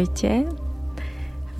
Ahojte,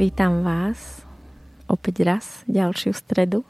vítam vás opäť raz, ďalšiu stredu.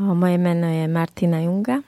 Moje meno je Martina Junga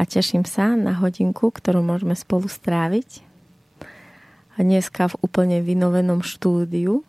a teším sa na hodinku, ktorú môžeme spolu stráviť. Dneska v úplne vynovenom štúdiu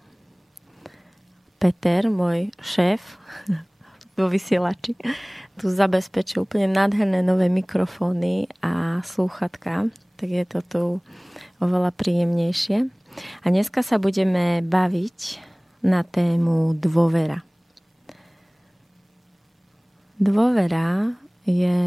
Peter, môj šéf vo vysielači, tu zabezpečil úplne nádherné nové mikrofóny a slúchatka, tak je to tu oveľa príjemnejšie. A dneska sa budeme baviť na tému dôvera. Dôvera je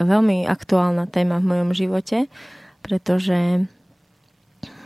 veľmi aktuálna téma v mojom živote, pretože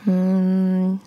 hmm,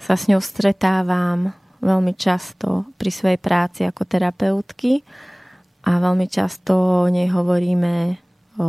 sa s ňou stretávam veľmi často pri svojej práci ako terapeutky a veľmi často o nej hovoríme o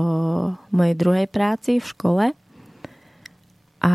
mojej druhej práci v škole a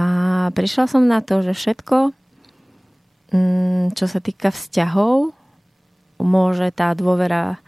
prišla som na to, že všetko, mm, čo sa týka vzťahov, môže tá dôvera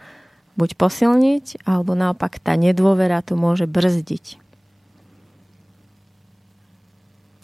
buď posilniť, alebo naopak tá nedôvera to môže brzdiť.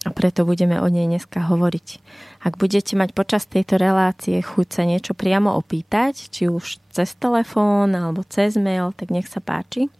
A preto budeme o nej dneska hovoriť. Ak budete mať počas tejto relácie chuť sa niečo priamo opýtať, či už cez telefón alebo cez mail, tak nech sa páči.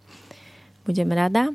Budem rada.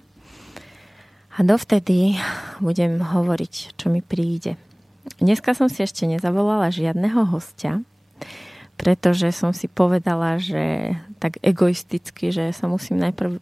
A dovtedy budem hovoriť, čo mi príde. Dneska som si ešte nezavolala žiadneho hostia, pretože som si povedala, že tak egoisticky, že sa musím najprv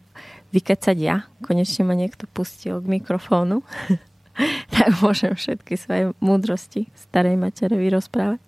vykecať ja. Konečne ma niekto pustil k mikrofónu. tak môžem všetky svoje múdrosti starej matere vyrozprávať.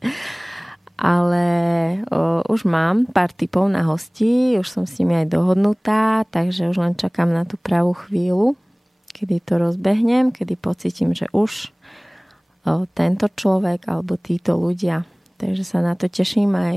Ale o, už mám pár typov na hosti, už som s nimi aj dohodnutá, takže už len čakám na tú pravú chvíľu, kedy to rozbehnem, kedy pocitím, že už tento človek alebo títo ľudia. Takže sa na to teším aj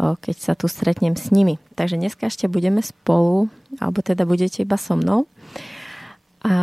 keď sa tu stretnem s nimi. Takže dneska ešte budeme spolu, alebo teda budete iba so mnou. A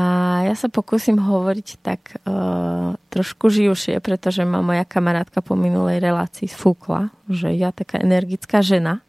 ja sa pokúsim hovoriť tak uh, trošku živšie, pretože ma moja kamarátka po minulej relácii sfúkla, že ja taká energická žena,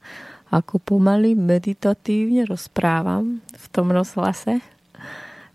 ako pomaly meditatívne rozprávam v tom rozhlase,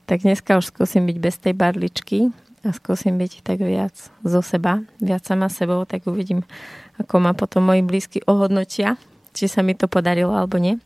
tak dneska už skúsim byť bez tej barličky a skúsim byť tak viac zo seba, viac sama sebou, tak uvidím, ako ma potom moji blízky ohodnotia, či sa mi to podarilo alebo nie.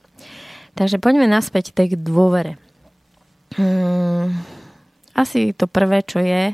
Takže poďme naspäť tej dôvere. Hmm, asi to prvé, čo je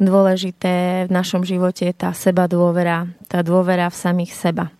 dôležité v našom živote, je tá seba dôvera, tá dôvera v samých seba.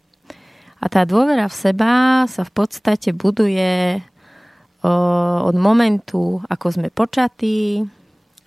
A tá dôvera v seba sa v podstate buduje od momentu, ako sme počatí,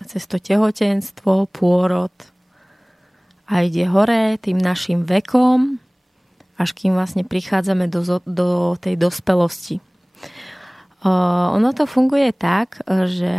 cez to tehotenstvo, pôrod a ide hore tým našim vekom, až kým vlastne prichádzame do, do tej dospelosti. Ono to funguje tak, že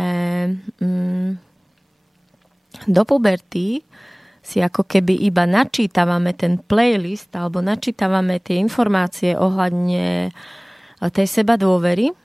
mm, do puberty si ako keby iba načítavame ten playlist alebo načítavame tie informácie ohľadne tej seba dôvery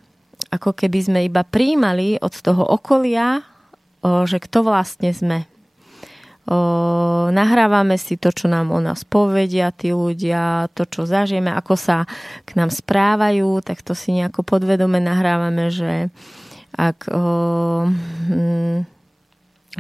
ako keby sme iba príjmali od toho okolia, že kto vlastne sme. Nahrávame si to, čo nám o nás povedia tí ľudia, to, čo zažijeme, ako sa k nám správajú, tak to si nejako podvedome nahrávame, že ak hm,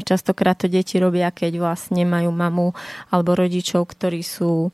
častokrát to deti robia, keď vlastne majú mamu alebo rodičov, ktorí sú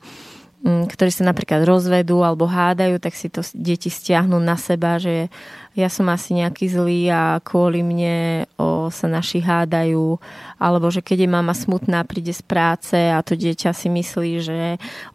ktorí sa napríklad rozvedú alebo hádajú, tak si to deti stiahnu na seba, že ja som asi nejaký zlý a kvôli mne o, sa naši hádajú, alebo že keď je mama smutná, príde z práce a to dieťa si myslí, že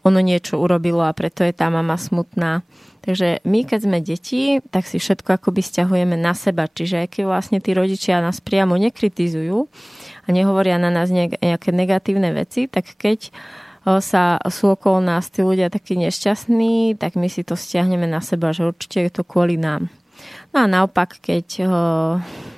ono niečo urobilo a preto je tá mama smutná. Takže my, keď sme deti, tak si všetko akoby stiahujeme na seba. Čiže keď vlastne tí rodičia nás priamo nekritizujú a nehovoria na nás nejaké negatívne veci, tak keď sa sú okolo nás tí ľudia takí nešťastní, tak my si to stiahneme na seba, že určite je to kvôli nám. No a naopak, keď ho,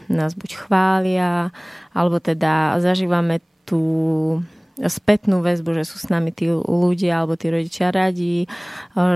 nás buď chvália, alebo teda zažívame tú spätnú väzbu, že sú s nami tí ľudia alebo tí rodičia radí,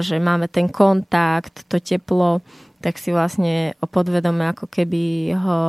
že máme ten kontakt, to teplo, tak si vlastne podvedome ako keby ho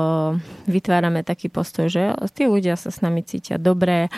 vytvárame taký postoj, že tí ľudia sa s nami cítia dobre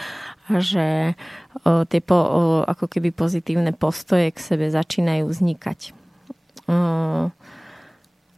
a že o, tie po, o, ako keby pozitívne postoje k sebe začínajú vznikať. O,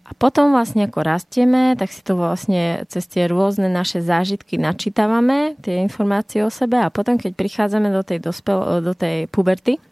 a potom vlastne ako rastieme, tak si to vlastne cez tie rôzne naše zážitky načítavame, tie informácie o sebe a potom, keď prichádzame do tej, dospel, do tej puberty,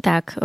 tak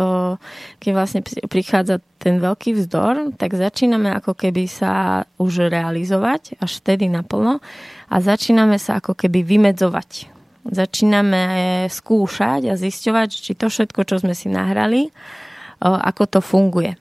keď vlastne prichádza ten veľký vzdor, tak začíname ako keby sa už realizovať až vtedy naplno a začíname sa ako keby vymedzovať. Začíname skúšať a zisťovať, či to všetko, čo sme si nahrali, ako to funguje.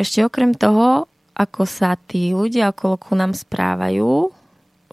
Ešte okrem toho, ako sa tí ľudia okolo ku nám správajú,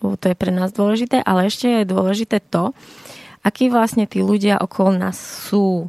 to je pre nás dôležité, ale ešte je dôležité to, akí vlastne tí ľudia okolo nás sú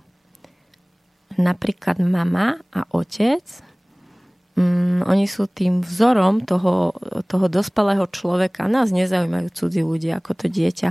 napríklad mama a otec, um, oni sú tým vzorom toho, toho dospelého človeka. Nás nezaujímajú cudzí ľudia ako to dieťa.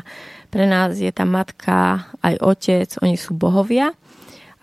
Pre nás je tá matka aj otec, oni sú bohovia.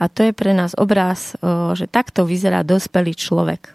A to je pre nás obraz, že takto vyzerá dospelý človek.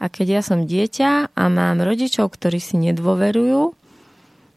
A keď ja som dieťa a mám rodičov, ktorí si nedôverujú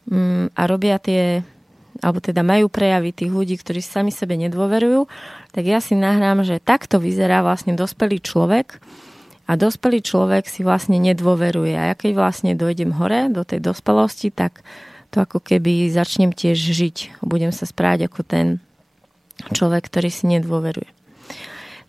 mm, a robia tie alebo teda majú prejavy tých ľudí, ktorí sami sebe nedôverujú, tak ja si nahrám, že takto vyzerá vlastne dospelý človek a dospelý človek si vlastne nedôveruje. A ja keď vlastne dojdem hore do tej dospelosti, tak to ako keby začnem tiež žiť. Budem sa správať ako ten človek, ktorý si nedôveruje.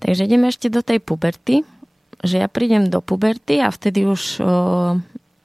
Takže ideme ešte do tej puberty, že ja prídem do puberty a vtedy už o,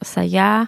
sa ja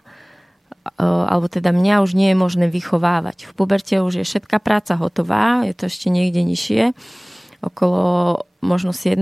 alebo teda mňa už nie je možné vychovávať. V puberte už je všetká práca hotová, je to ešte niekde nižšie, okolo možno 7.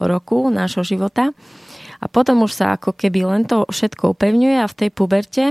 roku nášho života. A potom už sa ako keby len to všetko upevňuje a v tej puberte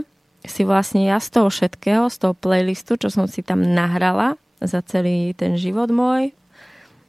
si vlastne ja z toho všetkého, z toho playlistu, čo som si tam nahrala za celý ten život môj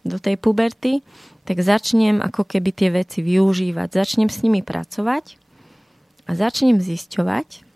do tej puberty, tak začnem ako keby tie veci využívať. Začnem s nimi pracovať a začnem zisťovať,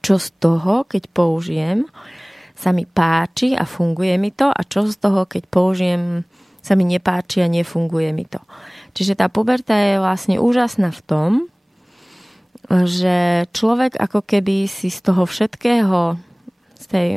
čo z toho, keď použijem, sa mi páči a funguje mi to a čo z toho, keď použijem, sa mi nepáči a nefunguje mi to. Čiže tá puberta je vlastne úžasná v tom, že človek ako keby si z toho všetkého, z tej,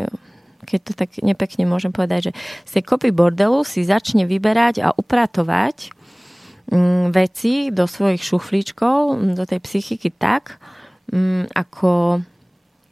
keď to tak nepekne môžem povedať, že z tej kopy bordelu si začne vyberať a upratovať mm, veci do svojich šuflíčkov, do tej psychiky tak, mm, ako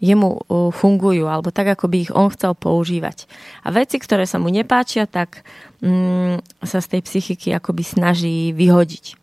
jemu fungujú, alebo tak, ako by ich on chcel používať. A veci, ktoré sa mu nepáčia, tak mm, sa z tej psychiky akoby snaží vyhodiť.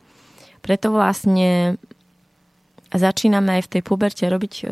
Preto vlastne začíname aj v tej puberte robiť o,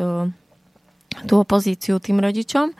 tú opozíciu tým rodičom,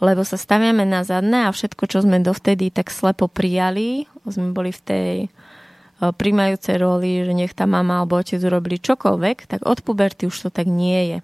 lebo sa staviame na zadné a všetko, čo sme dovtedy tak slepo prijali, sme boli v tej príjmajúcej roli, že nech tá mama alebo otec urobili čokoľvek, tak od puberty už to tak nie je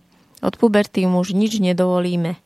od puberty mu už nič nedovolíme.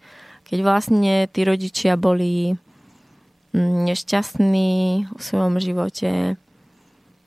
Keď vlastne tí rodičia boli mm, nešťastní v svojom živote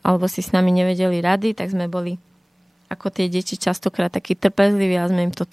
alebo si s nami nevedeli rady, tak sme boli ako tie deti častokrát takí trpezliví a sme im to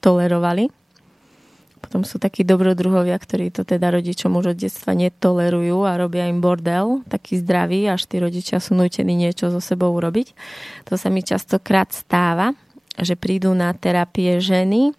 tolerovali. Potom sú takí dobrodruhovia, ktorí to teda rodičom už od detstva netolerujú a robia im bordel, taký zdravý, až tí rodičia sú nutení niečo so sebou urobiť. To sa mi častokrát stáva že prídu na terapie ženy,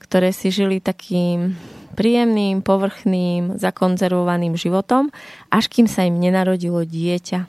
ktoré si žili takým príjemným, povrchným, zakonzervovaným životom, až kým sa im nenarodilo dieťa.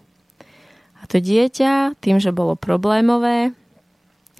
A to dieťa, tým, že bolo problémové,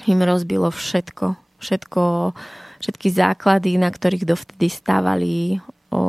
im rozbilo všetko. Všetko, všetky základy, na ktorých dovtedy stávali o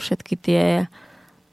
všetky tie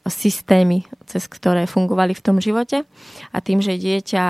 systémy, cez ktoré fungovali v tom živote. A tým, že dieťa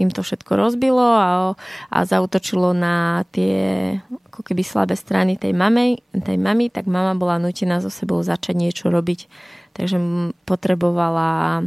im to všetko rozbilo a, a zautočilo na tie ako keby slabé strany tej mamy, tej mamy, tak mama bola nutená so sebou začať niečo robiť. Takže potrebovala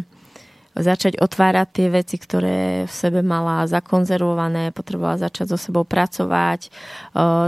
začať otvárať tie veci, ktoré v sebe mala zakonzervované, potrebovala začať so sebou pracovať,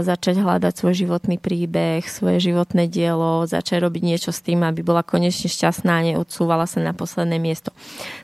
začať hľadať svoj životný príbeh, svoje životné dielo, začať robiť niečo s tým, aby bola konečne šťastná a neodsúvala sa na posledné miesto.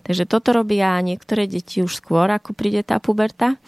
Takže toto robia niektoré deti už skôr, ako príde tá puberta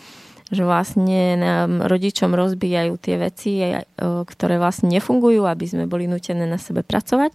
že vlastne nám rodičom rozbijajú tie veci, ktoré vlastne nefungujú, aby sme boli nutené na sebe pracovať.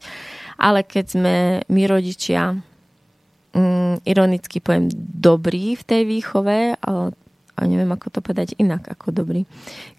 Ale keď sme my rodičia mm, ironicky poviem dobrí v tej výchove, ale a neviem, ako to povedať inak ako dobrý.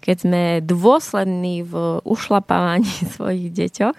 Keď sme dôslední v ušlapávaní svojich deťoch,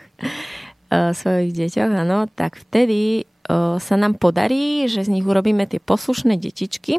uh, svojich deťoch, áno, tak vtedy uh, sa nám podarí, že z nich urobíme tie poslušné detičky,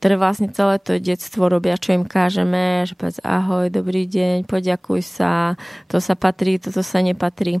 ktoré vlastne celé to detstvo robia, čo im kážeme, že povedz ahoj, dobrý deň, poďakuj sa, to sa patrí, toto sa nepatrí.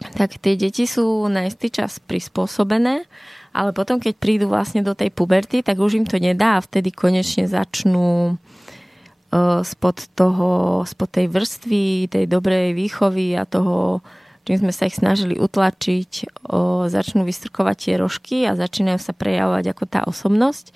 Tak tie deti sú na istý čas prispôsobené, ale potom, keď prídu vlastne do tej puberty, tak už im to nedá a vtedy konečne začnú uh, spod toho, spod tej vrstvy, tej dobrej výchovy a toho, čím sme sa ich snažili utlačiť, uh, začnú vystrkovať tie rožky a začínajú sa prejavovať ako tá osobnosť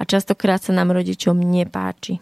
a častokrát sa nám rodičom nepáči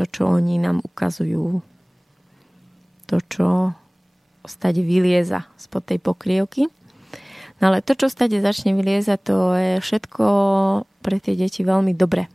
to, čo oni nám ukazujú. To, čo stade vylieza spod tej pokrievky. No ale to, čo stade začne vyliezať, to je všetko pre tie deti veľmi dobre.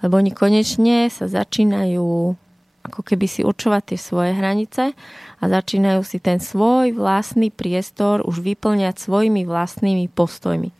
Lebo oni konečne sa začínajú ako keby si určovať tie svoje hranice a začínajú si ten svoj vlastný priestor už vyplňať svojimi vlastnými postojmi.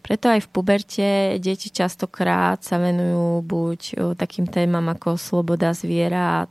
Preto aj v puberte deti častokrát sa venujú buď takým témam ako sloboda zvierat,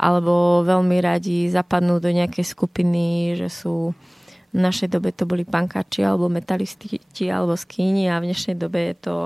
alebo veľmi radi zapadnú do nejakej skupiny, že sú v našej dobe to boli pankači alebo metalisti alebo skíni a v dnešnej dobe je to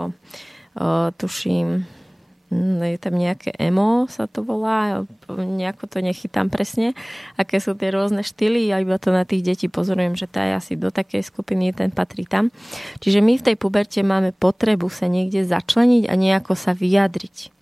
tuším Mm, je tam nejaké emo, sa to volá, nejako to nechytám presne, aké sú tie rôzne štýly, ja iba to na tých detí pozorujem, že tá je asi do takej skupiny, ten patrí tam. Čiže my v tej puberte máme potrebu sa niekde začleniť a nejako sa vyjadriť.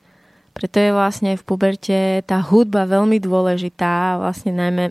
Preto je vlastne v puberte tá hudba veľmi dôležitá, vlastne najmä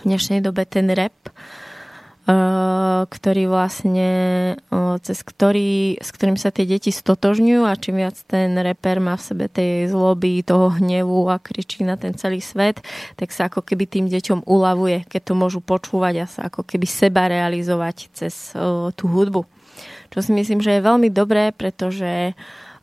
v dnešnej dobe ten rap, ktorý vlastne, cez ktorý, s ktorým sa tie deti stotožňujú a čím viac ten reper má v sebe tej zloby, toho hnevu a kričí na ten celý svet, tak sa ako keby tým deťom uľavuje, keď to môžu počúvať a sa ako keby seba realizovať cez tú hudbu. Čo si myslím, že je veľmi dobré, pretože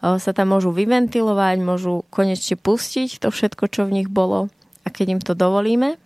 sa tam môžu vyventilovať, môžu konečne pustiť to všetko, čo v nich bolo a keď im to dovolíme,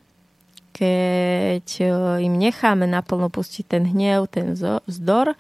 keď e, im necháme naplno pustiť ten hnev, ten vzdor,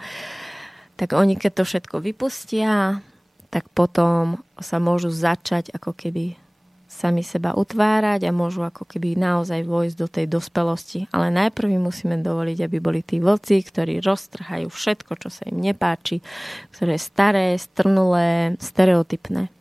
tak oni keď to všetko vypustia, tak potom sa môžu začať ako keby sami seba utvárať a môžu ako keby naozaj vojsť do tej dospelosti. Ale najprv musíme dovoliť, aby boli tí vlci, ktorí roztrhajú všetko, čo sa im nepáči, ktoré je staré, strnulé, stereotypné.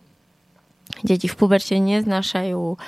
Deti v puberte neznášajú uh,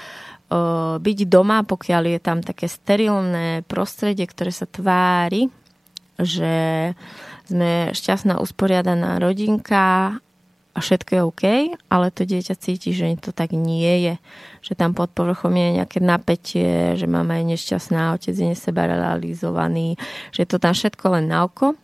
byť doma, pokiaľ je tam také sterilné prostredie, ktoré sa tvári, že sme šťastná, usporiadaná rodinka a všetko je OK, ale to dieťa cíti, že to tak nie je. Že tam pod povrchom je nejaké napätie, že mama je nešťastná, otec je neseba realizovaný, že je to tam všetko len na oko,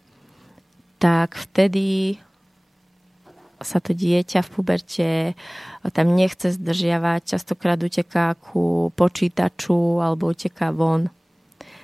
tak vtedy sa to dieťa v puberte tam nechce zdržiavať, častokrát uteká ku počítaču alebo uteká von.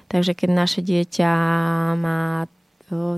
Takže keď naše dieťa má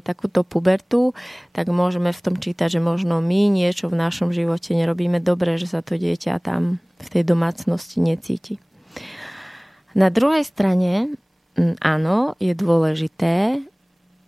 takúto pubertu, tak môžeme v tom čítať, že možno my niečo v našom živote nerobíme dobre, že sa to dieťa tam v tej domácnosti necíti. Na druhej strane, áno, je dôležité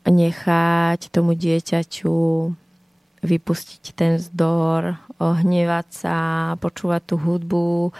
nechať tomu dieťaťu vypustiť ten zdor, hnevať sa, počúvať tú hudbu,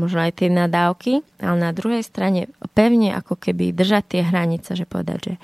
možno aj tie nadávky, ale na druhej strane pevne ako keby držať tie hranice, že povedať, že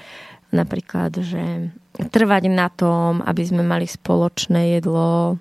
napríklad, že trvať na tom, aby sme mali spoločné jedlo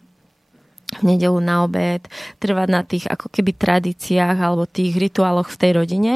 v nedelu na obed, trvať na tých ako keby tradíciách alebo tých rituáloch v tej rodine,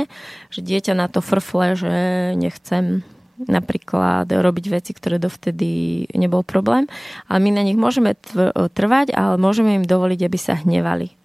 že dieťa na to frfle, že nechcem napríklad robiť veci, ktoré dovtedy nebol problém. Ale my na nich môžeme trvať, ale môžeme im dovoliť, aby sa hnevali.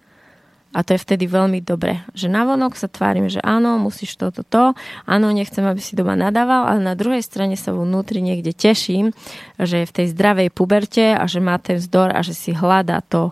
A to je vtedy veľmi dobré. Že navonok sa tvárim, že áno, musíš toto, to. Áno, nechcem, aby si doma nadával, ale na druhej strane sa vnútri niekde teším, že je v tej zdravej puberte a že má ten vzdor a že si hľadá to,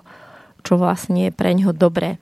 čo vlastne je pre ňoho dobré.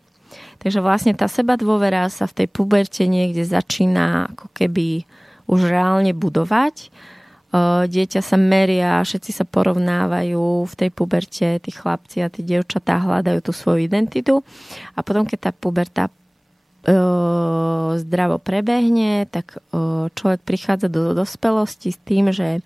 Takže vlastne tá seba dôvera sa v tej puberte niekde začína ako keby už reálne budovať. dieťa sa meria, všetci sa porovnávajú v tej puberte, tí chlapci a tí dievčatá hľadajú tú svoju identitu a potom, keď tá puberta zdravo prebehne, tak človek prichádza do dospelosti s tým, že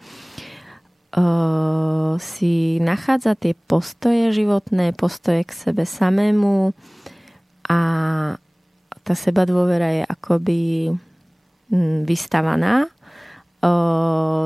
si nachádza tie postoje životné, postoje k sebe samému a tá seba dôvera je akoby vystavaná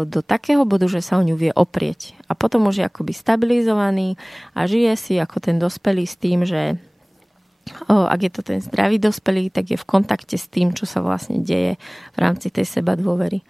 do takého bodu, že sa o ňu vie oprieť. A potom už je akoby stabilizovaný a žije si ako ten dospelý s tým, že ak je to ten zdravý dospelý, tak je v kontakte s tým, čo sa vlastne deje v rámci tej seba dôvery.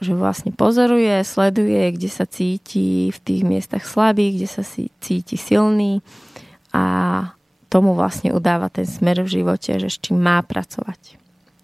Že vlastne pozoruje, sleduje, kde sa cíti v tých miestach slabý, kde sa cíti silný a tomu vlastne udáva ten smer v živote, že s čím má pracovať.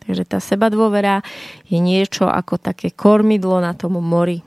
Takže tá seba dôvera je niečo ako také kormidlo na tom mori.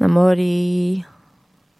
Na mori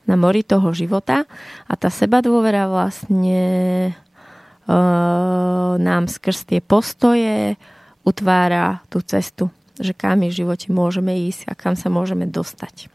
na mori toho života a tá seba dôvera vlastne e, nám skrz tie postoje utvára tú cestu, že kam v živote môžeme ísť a kam sa môžeme dostať.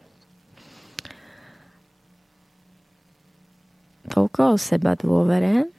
Toľko o seba dôvere.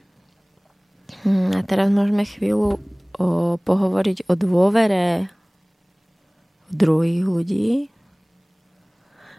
Hm, a teraz môžeme chvíľu o, pohovoriť o dôvere druhých ľudí,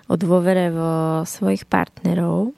o dôvere vo svojich partnerov.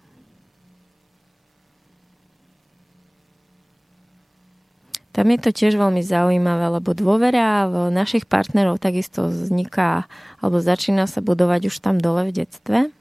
Tam je to tiež veľmi zaujímavé, lebo dôvera v našich partnerov takisto vzniká alebo začína sa budovať už tam dole v detstve,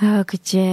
kde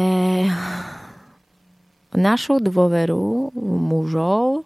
našu dôveru mužov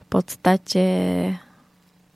v podstate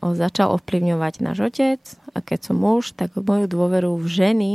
začal ovplyvňovať náš otec a keď som muž, tak moju dôveru v ženy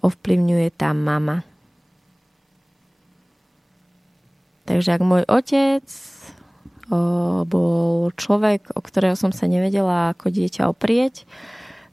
ovplyvňuje tá mama. Takže ak môj otec bol človek, o ktorého som sa nevedela ako dieťa oprieť,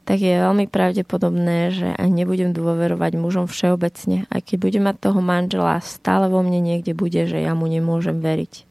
tak je veľmi pravdepodobné, že aj nebudem dôverovať mužom všeobecne. Aj keď budem mať toho manžela, stále vo mne niekde bude, že ja mu nemôžem veriť.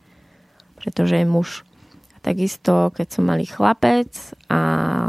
Pretože je muž. Takisto, keď som malý chlapec a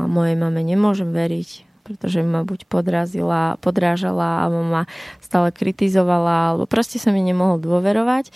mojej mame nemôžem veriť, pretože ma buď podrazila, podrážala, alebo ma stále kritizovala, alebo proste som mi nemohol dôverovať,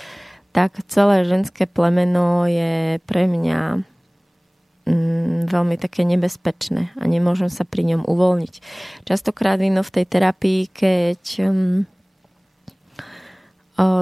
tak celé ženské plemeno je pre mňa mm, veľmi také nebezpečné a nemôžem sa pri ňom uvoľniť. Častokrát vino v tej terapii, keď mm,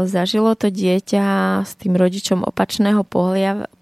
zažilo to dieťa s tým rodičom opačného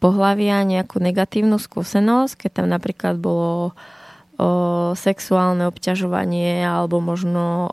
pohľavia nejakú negatívnu skúsenosť, keď tam napríklad bolo sexuálne obťažovanie alebo možno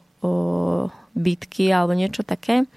bytky alebo niečo také.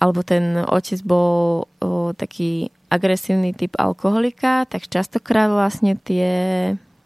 Alebo ten otec bol taký agresívny typ alkoholika, tak častokrát vlastne tie...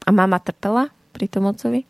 A mama trpela pri tom ocovi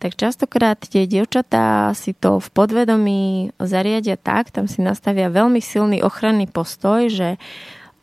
tak častokrát tie dievčatá si to v podvedomí zariadia tak, tam si nastavia veľmi silný ochranný postoj, že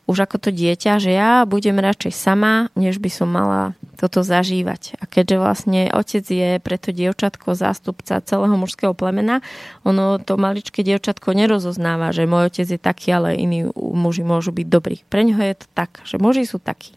už ako to dieťa, že ja budem radšej sama, než by som mala toto zažívať. A keďže vlastne otec je pre to dievčatko zástupca celého mužského plemena, ono to maličké dievčatko nerozoznáva, že môj otec je taký, ale iní muži môžu byť dobrí. Pre ňoho je to tak, že muži sú takí.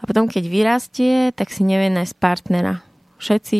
A potom, keď vyrastie, tak si nevie nájsť partnera Všetci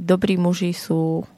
dobrí muži sú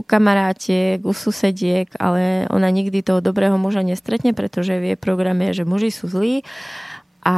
u kamarátiek, u susediek, ale ona nikdy toho dobrého muža nestretne, pretože v jej programe je, že muži sú zlí a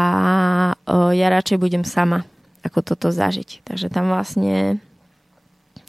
ja radšej budem sama, ako toto zažiť. Takže tam vlastne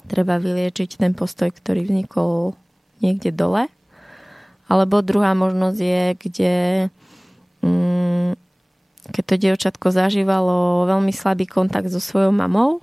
treba vyliečiť ten postoj, ktorý vznikol niekde dole. Alebo druhá možnosť je, kde mm, keď to dievčatko zažívalo veľmi slabý kontakt so svojou mamou,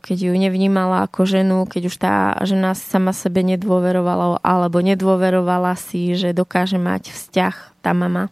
keď ju nevnímala ako ženu, keď už tá žena sama sebe nedôverovala alebo nedôverovala si, že dokáže mať vzťah tá mama.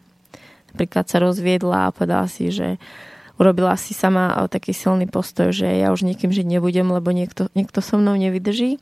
Napríklad sa rozviedla a povedala si, že urobila si sama taký silný postoj, že ja už nikým žiť nebudem, lebo niekto, niekto so mnou nevydrží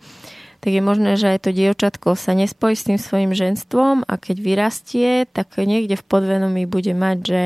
tak je možné, že aj to dievčatko sa nespojí s tým svojim ženstvom a keď vyrastie, tak niekde v podvedomí bude mať, že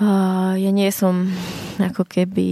ja nie som ako keby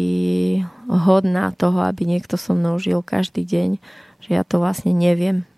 hodná toho, aby niekto so mnou žil každý deň, že ja to vlastne neviem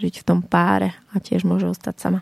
žiť v tom páre a tiež môže ostať sama.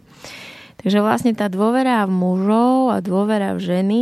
Takže vlastne tá dôvera v mužov a dôvera v ženy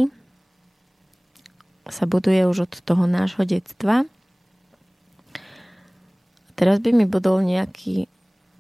sa buduje už od toho nášho detstva. Teraz by mi budol nejaký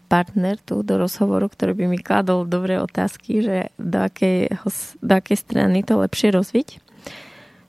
partner tu do rozhovoru, ktorý by mi kladol dobré otázky, že do akej, do akej strany to lepšie rozviť.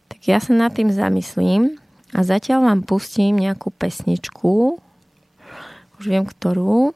Tak ja sa nad tým zamyslím a zatiaľ vám pustím nejakú pesničku, už viem ktorú.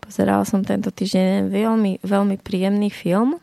Pozerala som tento týždeň veľmi, veľmi príjemný film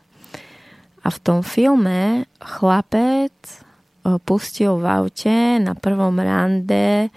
a v tom filme chlapec eh, pustil v aute na prvom rande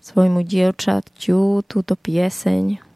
svojmu dievčaťu túto pieseň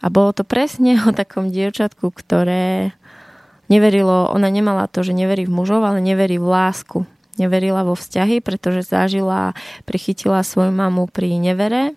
a bolo to presne o takom dievčatku, ktoré neverilo, ona nemala to, že neverí v mužov, ale neverí v lásku. Neverila vo vzťahy, pretože zažila, prichytila svoju mamu pri nevere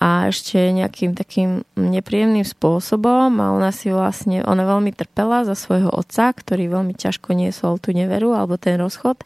a ešte nejakým takým nepríjemným spôsobom a ona si vlastne, ona veľmi trpela za svojho otca, ktorý veľmi ťažko niesol tú neveru alebo ten rozchod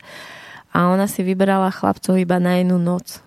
a ona si vybrala chlapcov iba na jednu noc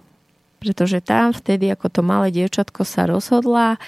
pretože tam vtedy, ako to malé dievčatko sa rozhodla,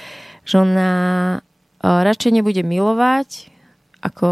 že ona e, radšej nebude milovať, ako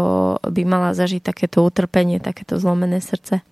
by mala zažiť takéto utrpenie, takéto zlomené srdce.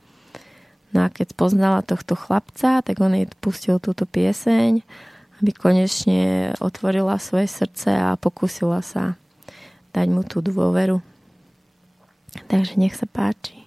No a keď poznala tohto chlapca, tak on jej pustil túto pieseň, aby konečne otvorila svoje srdce a pokúsila sa dať mu tú dôveru. Takže nech sa páči.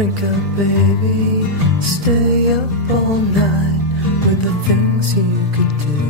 Drink up, baby. Stay up all night with the things you could do.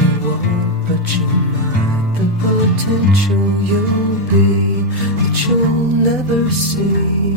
You won't, but you might. The potential you'll be that you'll never see.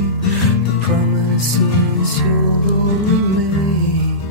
The promises you'll only make.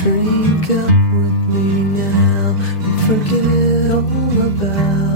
Drink up with me now and forget all about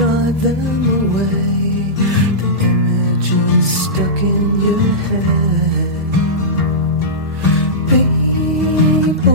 drive them away. The images stuck in your head. People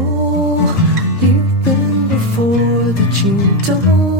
you've been before that you don't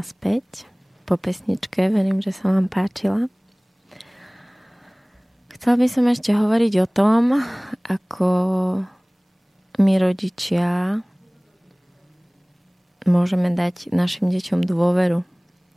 naspäť po pesničke. Verím, že sa vám páčila. Chcela by som ešte hovoriť o tom, ako my rodičia môžeme dať našim deťom dôveru.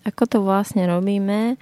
Ako to vlastne robíme,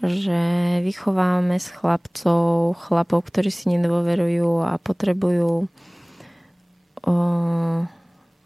že vychovávame s chlapcov, chlapov, ktorí si nedôverujú a potrebujú o,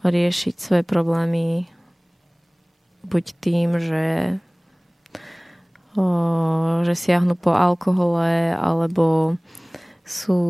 riešiť svoje problémy buď tým, že, že siahnu po alkohole, alebo sú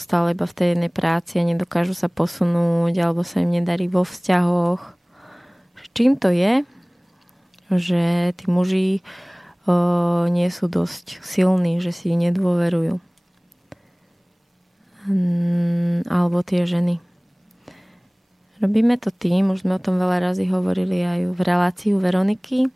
stále iba v tej jednej práci a nedokážu sa posunúť, alebo sa im nedarí vo vzťahoch. Čím to je, že tí muži o, nie sú dosť silní, že si nedôverujú. Mm, alebo tie ženy. Robíme to tým, už sme o tom veľa razy hovorili aj v reláciu Veroniky,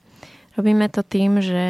robíme to tým, že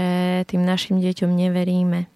tým našim deťom neveríme.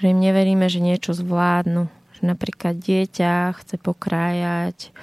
Že im neveríme, že niečo zvládnu. Že napríklad dieťa chce pokrájať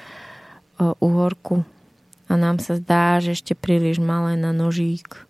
uhorku a nám sa zdá, že ešte príliš malé na nožík.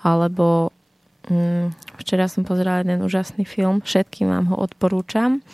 Alebo hm, včera som pozerala jeden úžasný film, všetkým vám ho odporúčam.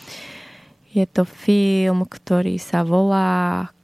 Je to film, ktorý sa volá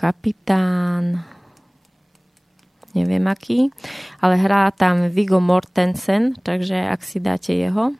Kapitán neviem aký, ale hrá tam Vigo Mortensen, takže ak si dáte jeho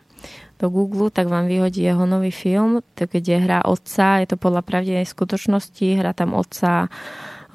do Google, tak vám vyhodí jeho nový film, kde hrá otca, je to podľa pravdivej skutočnosti, hrá tam otca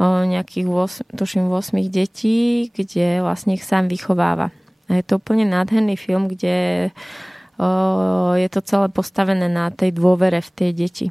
nejakých 8, tuším 8 detí, kde vlastne ich sám vychováva. A je to úplne nádherný film, kde o, je to celé postavené na tej dôvere v tej deti.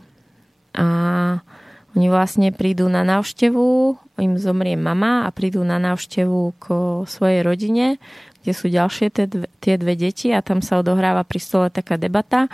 A oni vlastne prídu na návštevu, im zomrie mama a prídu na návštevu k svojej rodine, kde sú ďalšie tie dve, tie dve deti a tam sa odohráva pri stole taká debata,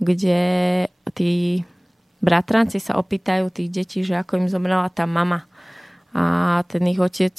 kde tí bratranci sa opýtajú tých detí, že ako im zomrela tá mama. A ten ich otec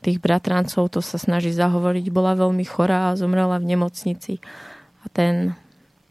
tých bratrancov to sa snaží zahovoriť, bola veľmi chorá a zomrela v nemocnici. A ten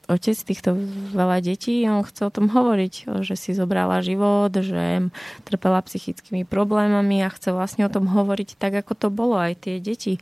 otec týchto veľa detí, on chce o tom hovoriť, že si zobrala život, že trpela psychickými problémami a chce vlastne o tom hovoriť tak, ako to bolo. Aj tie deti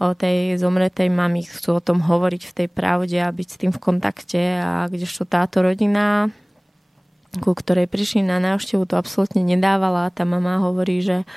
o tej zomretej mamy chcú o tom hovoriť v tej pravde a byť s tým v kontakte. A kdežto táto rodina, ku ktorej prišli na návštevu, to absolútne nedávala. Tá mama hovorí, že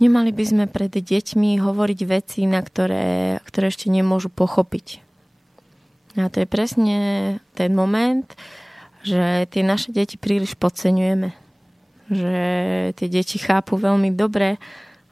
nemali by sme pred deťmi hovoriť veci, na ktoré, ktoré ešte nemôžu pochopiť a to je presne ten moment, že tie naše deti príliš podceňujeme. Že tie deti chápu veľmi dobre,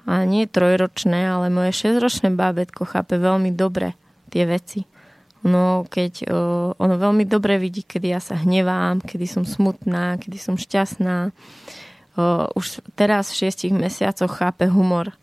a nie trojročné, ale moje šesťročné bábetko chápe veľmi dobre tie veci. Ono, keď, ono veľmi dobre vidí, kedy ja sa hnevám, kedy som smutná, kedy som šťastná. Už teraz v šiestich mesiacoch chápe humor.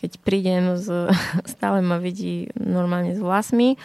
Keď prídem, z, stále ma vidí normálne s vlasmi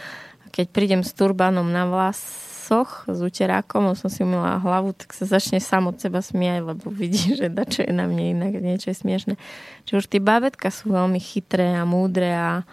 keď prídem s turbánom na vlasoch, s uterákom, som si umila hlavu, tak sa začne sám od seba smiať, lebo vidí, že dačo je na mne inak, niečo je smiešne. Čiže už tie bábetka sú veľmi chytré a múdre a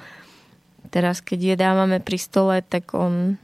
teraz, keď je dávame pri stole, tak on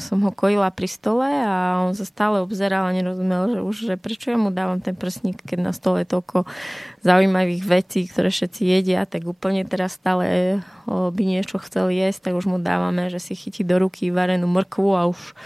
som ho kojila pri stole a on sa stále obzeral a nerozumel, že už, že prečo ja mu dávam ten prsník, keď na stole je toľko zaujímavých vecí, ktoré všetci jedia, tak úplne teraz stále by niečo chcel jesť, tak už mu dávame, že si chytí do ruky varenú mrkvu a už,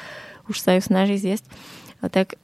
už sa ju snaží zjesť. A tak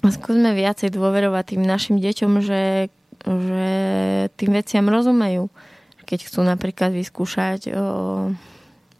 skúsme viacej dôverovať tým našim deťom, že, že tým veciam rozumejú. Keď chcú napríklad vyskúšať o,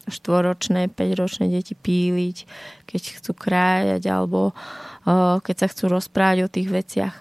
štvoročné, 5-ročné deti píliť, keď chcú krájať alebo o, keď sa chcú rozprávať o tých veciach.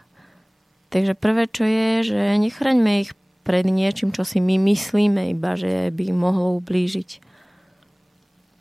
Takže prvé, čo je, že nechraňme ich pred niečím, čo si my myslíme iba, že by im mohlo ublížiť.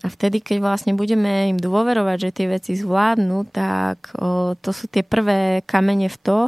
A vtedy, keď vlastne budeme im dôverovať, že tie veci zvládnu, tak o, to sú tie prvé kamene v to,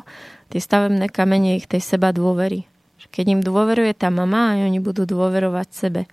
tie stavebné kamene ich tej seba dôvery. Keď im dôveruje tá mama, oni budú dôverovať sebe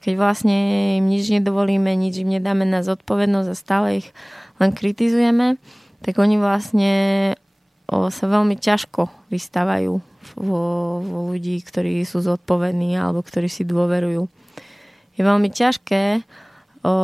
keď vlastne im nič nedovolíme, nič im nedáme na zodpovednosť a stále ich len kritizujeme, tak oni vlastne sa veľmi ťažko vystávajú vo, vo ľudí, ktorí sú zodpovední alebo ktorí si dôverujú. Je veľmi ťažké o,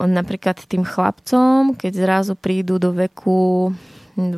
napríklad tým chlapcom, keď zrazu prídu do veku 20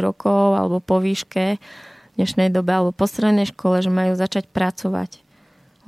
rokov alebo po výške v dnešnej dobe alebo po strednej škole, že majú začať pracovať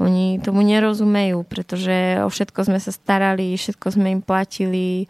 oni tomu nerozumejú, pretože o všetko sme sa starali, všetko sme im platili,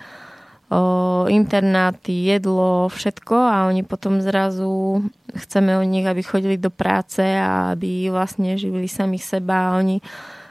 o internáty, jedlo, všetko a oni potom zrazu chceme od nich, aby chodili do práce a aby vlastne živili samých seba a oni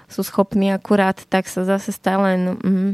sú schopní akurát tak sa zase stále len mm,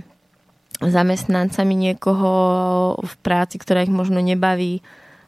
zamestnancami niekoho v práci, ktorá ich možno nebaví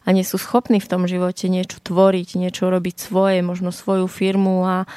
a nie sú schopní v tom živote niečo tvoriť, niečo robiť svoje, možno svoju firmu a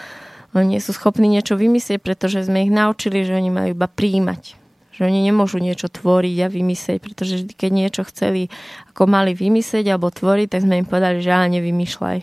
oni nie sú schopní niečo vymyslieť, pretože sme ich naučili, že oni majú iba príjmať. Že oni nemôžu niečo tvoriť a vymyslieť, pretože vždy, keď niečo chceli, ako mali vymyslieť alebo tvoriť, tak sme im povedali, že ale nevymýšľaj.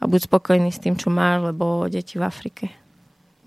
A buď spokojný s tým, čo máš, lebo deti v Afrike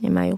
nemajú.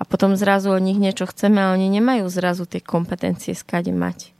A potom zrazu od nich niečo chceme a oni nemajú zrazu tie kompetencie skade mať.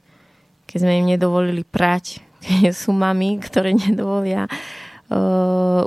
Keď sme im nedovolili prať, keď sú mami, ktoré nedovolia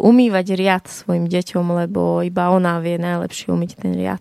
umývať riad svojim deťom, lebo iba ona vie najlepšie umyť ten riad.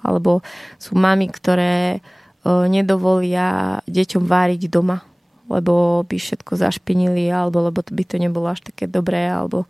Alebo sú mami, ktoré nedovolia deťom váriť doma, lebo by všetko zašpinili, alebo lebo by to nebolo až také dobré, alebo...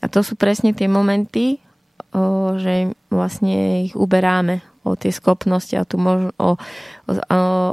A to sú presne tie momenty, že vlastne ich uberáme o tie schopnosti a tu mož- o, o,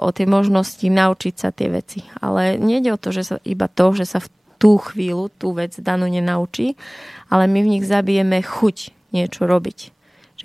o tie možnosti naučiť sa tie veci. Ale nejde o to, že sa, iba to, že sa v tú chvíľu tú vec danú nenaučí, ale my v nich zabijeme chuť niečo robiť.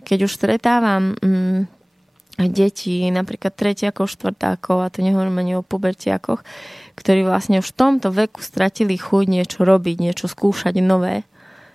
Keď už stretávam mm, deti, napríklad tretiakov, štvrtákov, a to nehovorím ani o pubertiakoch, ktorí vlastne už v tomto veku stratili chuť niečo robiť, niečo skúšať nové,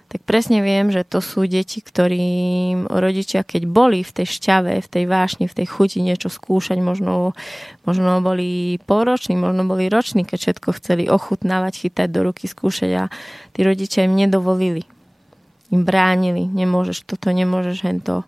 tak presne viem, že to sú deti, ktorým rodičia, keď boli v tej šťave, v tej vášni, v tej chuti niečo skúšať, možno, možno boli polroční, možno boli roční, keď všetko chceli ochutnávať, chytať do ruky, skúšať a tí rodičia im nedovolili. Im bránili, nemôžeš toto, nemôžeš hento.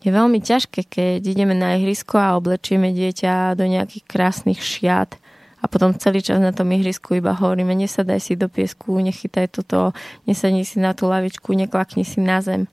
Je veľmi ťažké, keď ideme na ihrisko a oblečieme dieťa do nejakých krásnych šiat a potom celý čas na tom ihrisku iba hovoríme, nesadaj si do piesku, nechytaj toto, nesadni si na tú lavičku, neklakni si na zem.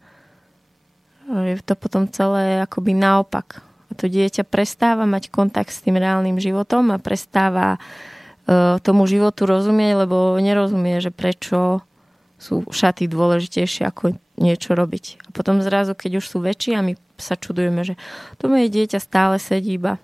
Je to potom celé akoby naopak. A to dieťa prestáva mať kontakt s tým reálnym životom a prestáva uh, tomu životu rozumieť, lebo nerozumie, že prečo sú šaty dôležitejšie ako niečo robiť. A potom zrazu, keď už sú väčší a my sa čudujeme, že to moje dieťa stále sedí iba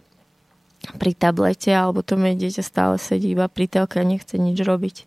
pri tablete, alebo to moje dieťa stále sedí iba pri telke a nechce nič robiť.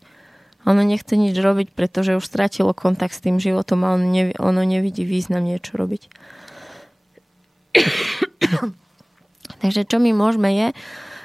Ono nechce nič robiť, pretože už stratilo kontakt s tým životom a ono, nevi, ono nevidí význam niečo robiť. Takže čo my môžeme je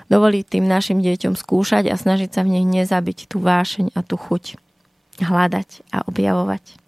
dovoliť tým našim deťom skúšať a snažiť sa v nich nezabiť tú vášeň a tú chuť. Hľadať a objavovať.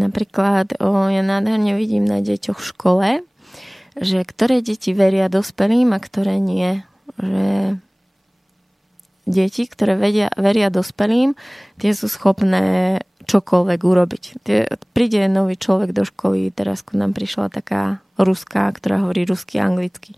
Napríklad o, ja nádherne vidím na deťoch v škole, že ktoré deti veria dospelým a ktoré nie. Že deti, ktoré vedia, veria dospelým, tie sú schopné čokoľvek urobiť. Tie, príde nový človek do školy, teraz ku nám prišla taká ruská, ktorá hovorí rusky a anglicky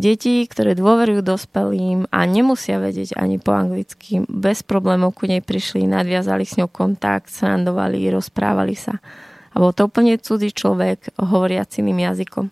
deti, ktoré dôverujú dospelým a nemusia vedieť ani po anglicky, bez problémov ku nej prišli, nadviazali s ňou kontakt, srandovali, rozprávali sa. A bol to úplne cudzí človek, hovoriaci iným jazykom.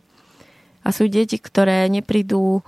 A sú deti, ktoré neprídu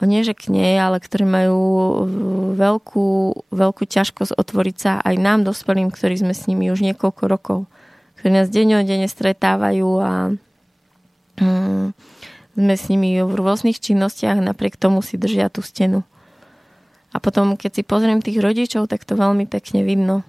nie že k nej, ale ktoré majú veľkú, veľkú ťažkosť otvoriť sa aj nám, dospelým, ktorí sme s nimi už niekoľko rokov, ktorí nás denne stretávajú a mm, sme s nimi v rôznych činnostiach, napriek tomu si držia tú stenu. A potom, keď si pozriem tých rodičov, tak to veľmi pekne vidno.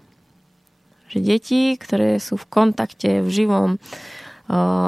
Že deti, ktoré sú v kontakte, v živom,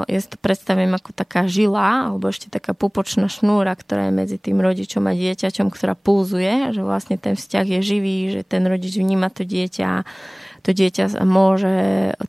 ja si to predstavím ako taká žila, alebo ešte taká pupočná šnúra, ktorá je medzi tým rodičom a dieťaťom, ktorá pulzuje, že vlastne ten vzťah je živý, že ten rodič vníma to dieťa, to dieťa môže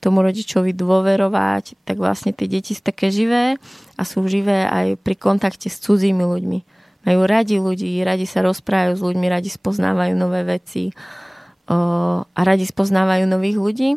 tomu rodičovi dôverovať, tak vlastne tie deti sú také živé a sú živé aj pri kontakte s cudzími ľuďmi. Majú radi ľudí, radi sa rozprávajú s ľuďmi, radi spoznávajú nové veci a radi spoznávajú nových ľudí.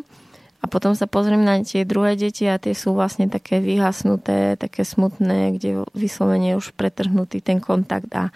A potom sa pozriem na tie druhé deti a tie sú vlastne také vyhasnuté, také smutné, kde vyslovene je už pretrhnutý ten kontakt a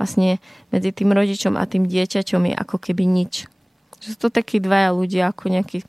vlastne medzi tým rodičom a tým dieťaťom je ako keby nič. Že sú to takí dvaja ľudia, ako nejakí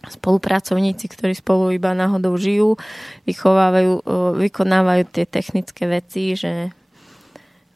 spolupracovníci, ktorí spolu iba náhodou žijú, vychovávajú, vykonávajú tie technické veci, že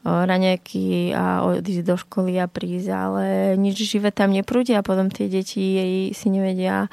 raňajky a odísť do školy a prísť, ale nič živé tam neprúdi a potom tie deti jej si nevedia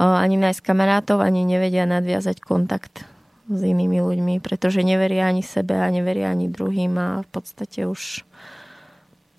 ani nájsť kamarátov, ani nevedia nadviazať kontakt s inými ľuďmi, pretože neveria ani sebe a neveria ani druhým a v podstate už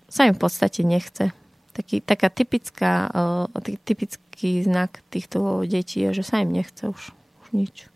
sa im v podstate nechce taký, taká typická, uh, typický znak týchto detí je, že sa im nechce už, už nič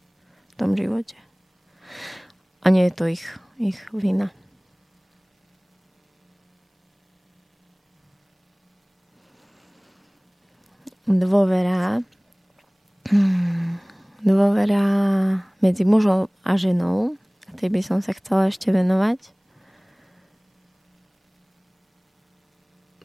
v tom živote. A nie je to ich, ich vina. Dôvera. Dôvera medzi mužom a ženou. A tej by som sa chcela ešte venovať.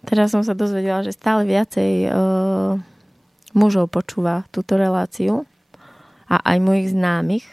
Teraz som sa dozvedela, že stále viacej uh, mužov počúva túto reláciu a aj mojich známych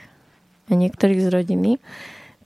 a niektorých z rodiny,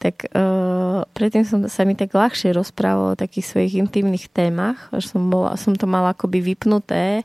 tak uh, predtým som sa mi tak ľahšie rozprával o takých svojich intimných témach, že som, bola, som to mala akoby vypnuté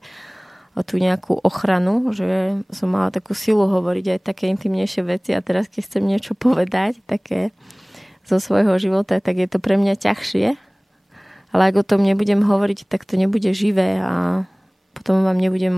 tú nejakú ochranu, že som mala takú silu hovoriť aj také intimnejšie veci a teraz keď chcem niečo povedať, také zo svojho života, tak je to pre mňa ťažšie. Ale ak o tom nebudem hovoriť, tak to nebude živé a potom vám nebudem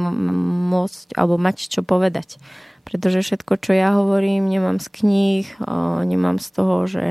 môcť alebo mať čo povedať. Pretože všetko, čo ja hovorím, nemám z kníh, nemám z toho, že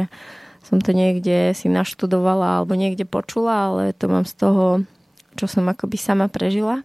som to niekde si naštudovala alebo niekde počula, ale to mám z toho, čo som akoby sama prežila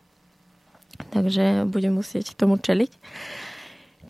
takže budem musieť tomu čeliť.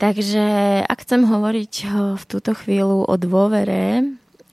Takže ak chcem hovoriť eh, v túto chvíľu o dôvere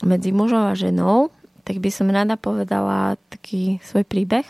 medzi mužom a ženou, tak by som rada povedala taký svoj príbeh,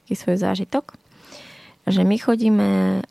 taký svoj zážitok, že my chodíme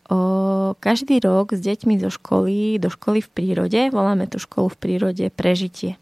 o, každý rok s deťmi zo školy do školy v prírode, voláme tú školu v prírode prežitie.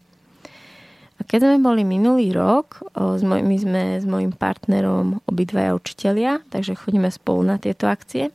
A keď sme boli minulý rok, my sme s mojim partnerom obidvaja učitelia, takže chodíme spolu na tieto akcie.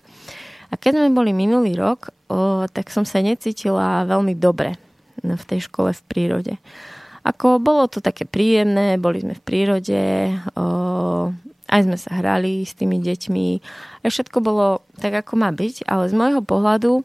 A keď sme boli minulý rok, tak som sa necítila veľmi dobre v tej škole v prírode. Ako bolo to také príjemné, boli sme v prírode, o, aj sme sa hrali s tými deťmi, aj všetko bolo tak, ako má byť, ale z môjho pohľadu o,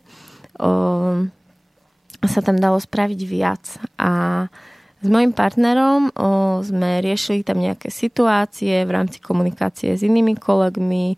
sa tam dalo spraviť viac. A s mojim partnerom o, sme riešili tam nejaké situácie v rámci komunikácie s inými kolegmi,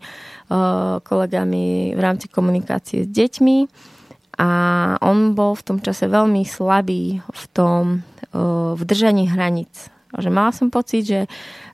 o, kolegami v rámci komunikácie s deťmi a on bol v tom čase veľmi slabý v tom v držaní hraníc. Že mala som pocit, že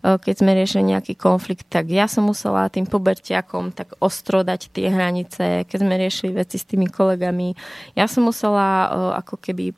keď sme riešili nejaký konflikt, tak ja som musela tým pubertiakom tak ostro dať tie hranice. Keď sme riešili veci s tými kolegami, ja som musela ako keby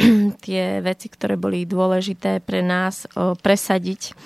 tie veci, ktoré boli dôležité pre nás presadiť.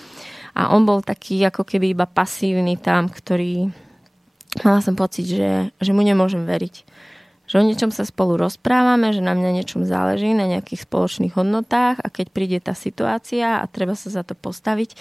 A on bol taký ako keby iba pasívny tam, ktorý mala som pocit, že, že mu nemôžem veriť. Že o niečom sa spolu rozprávame, že na mňa niečom záleží, na nejakých spoločných hodnotách a keď príde tá situácia a treba sa za to postaviť,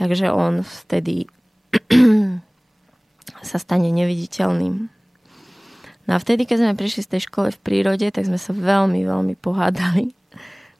takže on vtedy sa stane neviditeľným. No a vtedy, keď sme prišli z tej školy v prírode, tak sme sa veľmi, veľmi pohádali.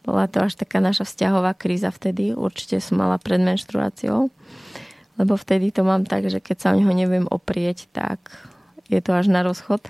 Bola to až taká naša vzťahová kríza vtedy. Určite som mala pred menštruáciou. Lebo vtedy to mám tak, že keď sa o neho neviem oprieť, tak je to až na rozchod.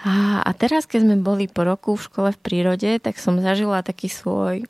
A, teraz, keď sme boli po roku v škole v prírode, tak som zažila taký svoj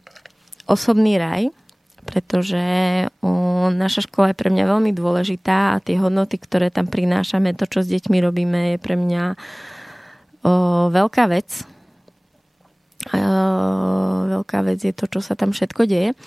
osobný raj, pretože naša škola je pre mňa veľmi dôležitá a tie hodnoty, ktoré tam prinášame, to, čo s deťmi robíme, je pre mňa o, veľká vec. O, veľká vec je to, čo sa tam všetko deje.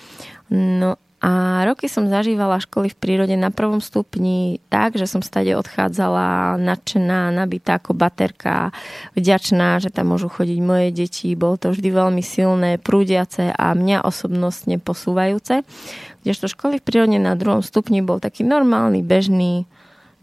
No a roky som zažívala školy v prírode na prvom stupni tak, že som stade odchádzala nadšená, nabitá ako baterka, vďačná, že tam môžu chodiť moje deti. Bolo to vždy veľmi silné, prúdiace a mňa osobnostne posúvajúce. Kdežto školy v prírode na druhom stupni bol taký normálny, bežný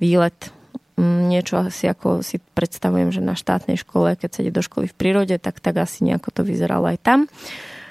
výlet mm, niečo asi ako si predstavujem, že na štátnej škole, keď sa ide do školy v prírode, tak tak asi nejako to vyzeralo aj tam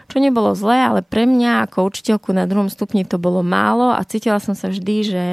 čo nebolo zlé, ale pre mňa ako učiteľku na druhom stupni to bolo málo a cítila som sa vždy, že,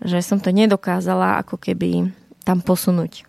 že som to nedokázala ako keby tam posunúť.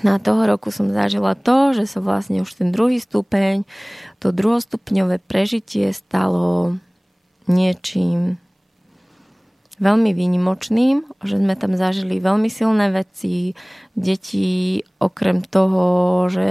Na toho roku som zažila to, že sa vlastne už ten druhý stupeň, to druhostupňové prežitie stalo niečím veľmi výnimočným, že sme tam zažili veľmi silné veci. Deti okrem toho, že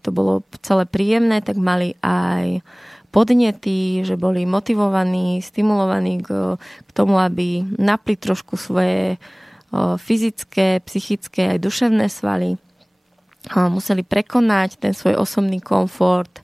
to bolo celé príjemné, tak mali aj podnety, že boli motivovaní, stimulovaní k, k tomu, aby napli trošku svoje fyzické, psychické aj duševné svaly. Museli prekonať ten svoj osobný komfort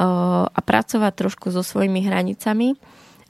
a pracovať trošku so svojimi hranicami.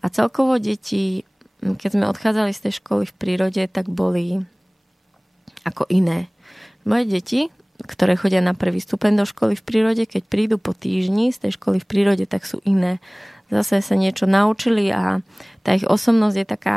A celkovo deti keď sme odchádzali z tej školy v prírode, tak boli ako iné. Moje deti, ktoré chodia na prvý stupeň do školy v prírode, keď prídu po týždni z tej školy v prírode, tak sú iné. Zase sa niečo naučili a tá ich osobnosť je taká,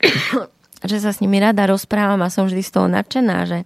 že sa s nimi rada rozprávam a som vždy z toho nadšená, že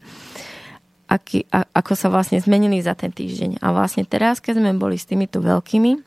aký, a, ako sa vlastne zmenili za ten týždeň. A vlastne teraz, keď sme boli s týmito veľkými,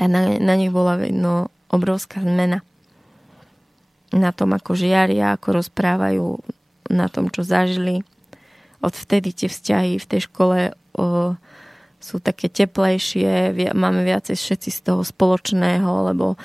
tak na, na nich bola no, obrovská zmena na tom, ako žiaria, ako rozprávajú, na tom, čo zažili. Odvtedy tie vzťahy v tej škole o, sú také teplejšie, máme viacej všetci z toho spoločného, lebo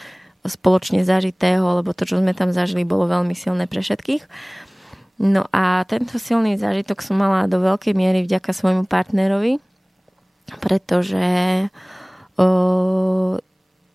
spoločne zažitého, lebo to, čo sme tam zažili, bolo veľmi silné pre všetkých. No a tento silný zážitok som mala do veľkej miery vďaka svojmu partnerovi, pretože o,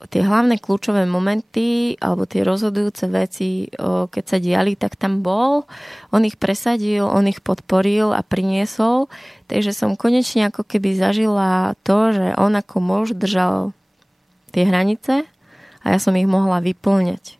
tie hlavné kľúčové momenty alebo tie rozhodujúce veci, keď sa diali, tak tam bol. On ich presadil, on ich podporil a priniesol. Takže som konečne ako keby zažila to, že on ako muž držal tie hranice a ja som ich mohla vyplňať.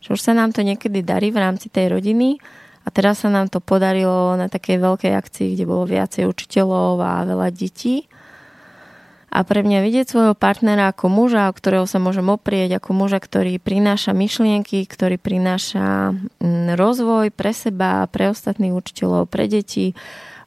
Že už sa nám to niekedy darí v rámci tej rodiny a teraz sa nám to podarilo na takej veľkej akcii, kde bolo viacej učiteľov a veľa detí. A pre mňa vidieť svojho partnera ako muža, o ktorého sa môžem oprieť, ako muža, ktorý prináša myšlienky, ktorý prináša mm, rozvoj pre seba, pre ostatných učiteľov, pre deti,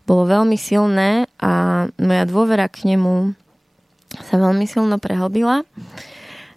bolo veľmi silné a moja dôvera k nemu sa veľmi silno prehlbila.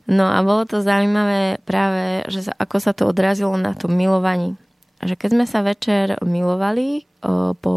No a bolo to zaujímavé práve, že sa, ako sa to odrazilo na tom milovaní. Že keď sme sa večer milovali o, po,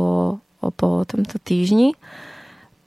o, po tomto týždni,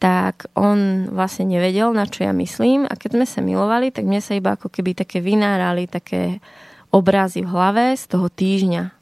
tak on vlastne nevedel, na čo ja myslím a keď sme sa milovali, tak mne sa iba ako keby také vynárali také obrazy v hlave z toho týždňa.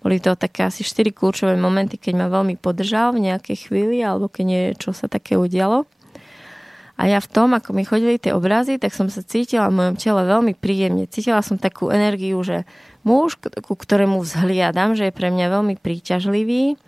Boli to také asi 4 kľúčové momenty, keď ma veľmi podržal v nejakej chvíli alebo keď niečo sa také udialo. A ja v tom, ako mi chodili tie obrazy, tak som sa cítila v mojom tele veľmi príjemne. Cítila som takú energiu, že muž, ku ktorému vzhliadam, že je pre mňa veľmi príťažlivý,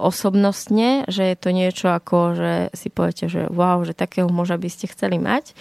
osobnostne, že je to niečo ako, že si poviete, že wow, že takého muža by ste chceli mať,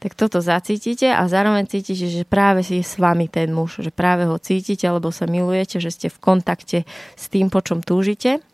tak toto zacítite a zároveň cítite, že práve si je s vami ten muž, že práve ho cítite, alebo sa milujete, že ste v kontakte s tým, po čom túžite.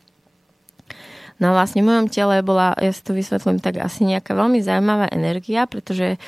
No a vlastne v mojom tele bola, ja si to vysvetlím, tak asi nejaká veľmi zaujímavá energia, pretože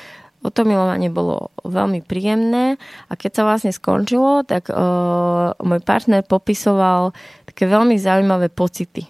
o to milovanie bolo veľmi príjemné a keď sa vlastne skončilo, tak uh, môj partner popisoval také veľmi zaujímavé pocity.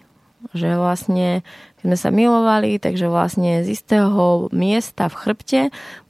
Že vlastne, sme sa milovali, takže vlastne z istého miesta v chrbte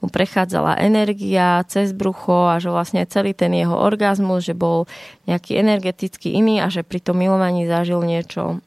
mu prechádzala energia cez brucho a že vlastne celý ten jeho orgazmus, že bol nejaký energeticky iný a že pri tom milovaní zažil niečo,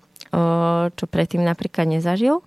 čo predtým napríklad nezažil.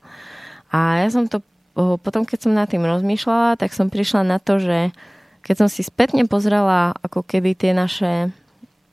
A ja som to potom, keď som nad tým rozmýšľala, tak som prišla na to, že keď som si spätne pozrela ako keby tie naše,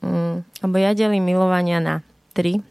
um, alebo ja delím milovania na tri,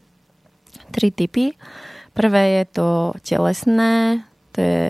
tri typy. Prvé je to telesné, to je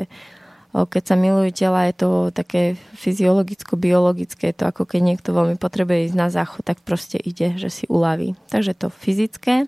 keď sa milujú tela, je to také fyziologicko-biologické, to ako keď niekto veľmi potrebuje ísť na záchod, tak proste ide, že si uľaví. Takže to fyzické.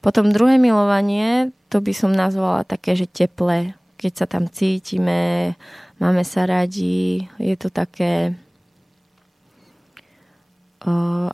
Potom druhé milovanie, to by som nazvala také, že teplé. Keď sa tam cítime, máme sa radi, je to také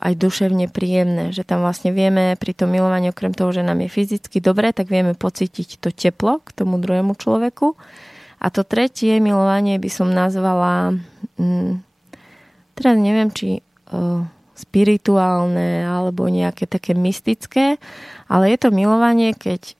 aj duševne príjemné, že tam vlastne vieme pri tom milovaní, okrem toho, že nám je fyzicky dobre, tak vieme pocítiť to teplo k tomu druhému človeku. A to tretie milovanie by som nazvala, hm, teraz neviem, či uh, spirituálne alebo nejaké také mystické, ale je to milovanie, keď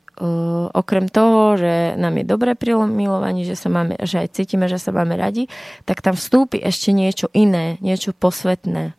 okrem toho, že nám je dobre pri milovaní, že, sa máme, že aj cítime, že sa máme radi, tak tam vstúpi ešte niečo iné, niečo posvetné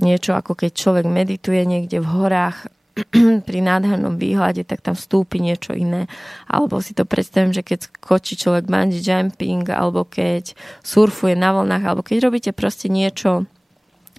niečo ako keď človek medituje niekde v horách pri nádhernom výhľade, tak tam vstúpi niečo iné. Alebo si to predstavím, že keď skočí človek bungee jumping, alebo keď surfuje na vlnách, alebo keď robíte proste niečo,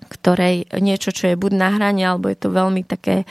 ktorej, niečo, čo je buď na hrane, alebo je to veľmi také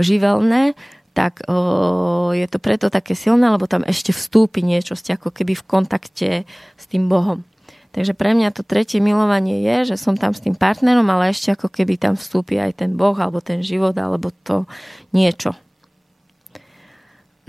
živelné, tak o, je to preto také silné, lebo tam ešte vstúpi niečo, ste ako keby v kontakte s tým Bohom. Takže pre mňa to tretie milovanie je, že som tam s tým partnerom, ale ešte ako keby tam vstúpi aj ten Boh, alebo ten život, alebo to niečo.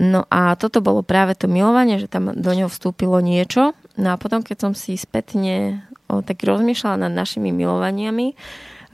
No a toto bolo práve to milovanie, že tam do ňoho vstúpilo niečo. No a potom, keď som si spätne o, tak rozmýšľala nad našimi milovaniami,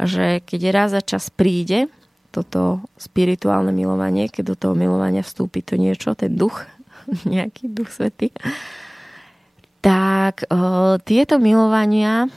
že keď raz za čas príde toto spirituálne milovanie, keď do toho milovania vstúpi to niečo, ten duch, nejaký duch svety, tak o, tieto milovania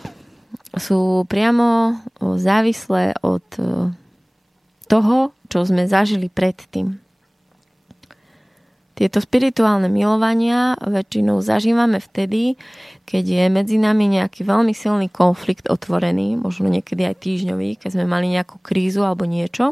sú priamo o, závislé od o, toho, čo sme zažili predtým. Tieto spirituálne milovania väčšinou zažívame vtedy, keď je medzi nami nejaký veľmi silný konflikt otvorený, možno niekedy aj týždňový, keď sme mali nejakú krízu alebo niečo.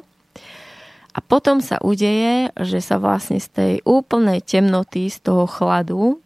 A potom sa udeje, že sa vlastne z tej úplnej temnoty, z toho chladu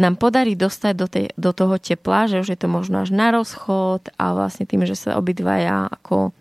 nám podarí dostať do, tej, do toho tepla, že už je to možno až na rozchod a vlastne tým, že sa obidvaja ako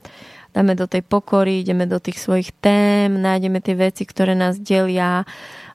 dáme do tej pokory, ideme do tých svojich tém, nájdeme tie veci, ktoré nás delia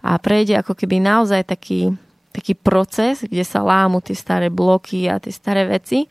a prejde ako keby naozaj taký, taký proces, kde sa lámu tie staré bloky a tie staré veci,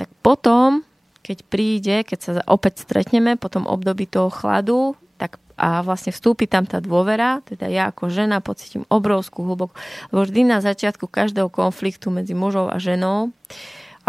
tak potom, keď príde, keď sa opäť stretneme po tom období toho chladu, tak a vlastne vstúpi tam tá dôvera, teda ja ako žena pocitím obrovskú hlbokú, lebo vždy na začiatku každého konfliktu medzi mužou a ženou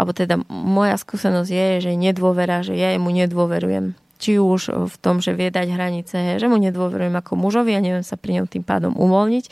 alebo teda moja skúsenosť je, že nedôvera, že ja mu nedôverujem. Či už v tom, že vie dať hranice, že mu nedôverujem ako mužovi a neviem sa pri ňom tým pádom uvoľniť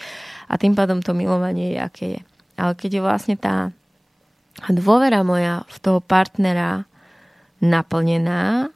a tým pádom to milovanie je, aké je. Ale keď je vlastne tá dôvera moja v toho partnera naplnená,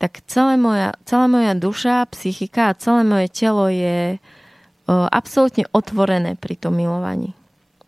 tak celá moja, celá moja duša, psychika a celé moje telo je absolútne otvorené pri tom milovaní.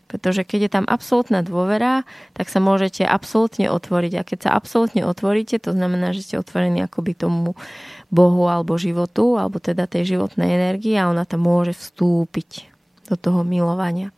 Pretože keď je tam absolútna dôvera, tak sa môžete absolútne otvoriť. A keď sa absolútne otvoríte, to znamená, že ste otvorení akoby tomu Bohu alebo životu, alebo teda tej životnej energii a ona tam môže vstúpiť do toho milovania.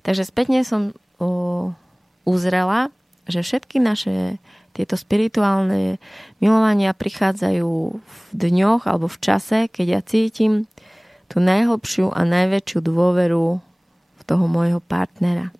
Takže spätne som o, uzrela, že všetky naše tieto spirituálne milovania prichádzajú v dňoch alebo v čase, keď ja cítim tú najhlbšiu a najväčšiu dôveru toho môjho partnera.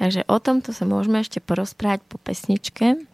Takže o tomto sa môžeme ešte porozprávať po pesničke.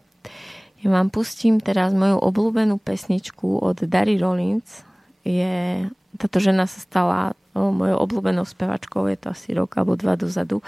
Ja vám pustím teraz moju obľúbenú pesničku od Dary Rollins. Je, táto žena sa stala mojou obľúbenou spevačkou, je to asi rok alebo dva dozadu,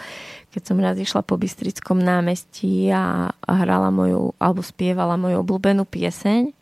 keď som raz išla po Bystrickom námestí a, a hrala moju, alebo spievala moju obľúbenú pieseň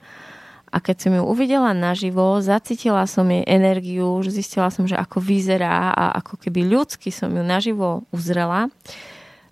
a keď som ju uvidela naživo, zacítila som jej energiu, zistila som, že ako vyzerá a ako keby ľudsky som ju naživo uzrela,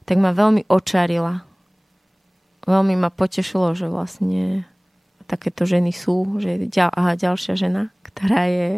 tak ma veľmi očarila. Veľmi ma potešilo, že vlastne takéto ženy sú, že ďal, aha, ďalšia žena, ktorá je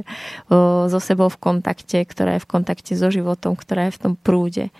o, so sebou v kontakte, ktorá je v kontakte so životom, ktorá je v tom prúde.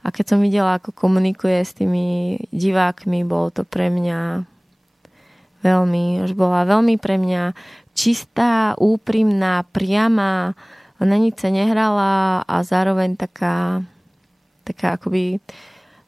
A keď som videla, ako komunikuje s tými divákmi, bolo to pre mňa Veľmi, už bola veľmi pre mňa čistá, úprimná, priama, na nič sa nehrala a zároveň taká, taká akoby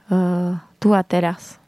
uh, tu a teraz.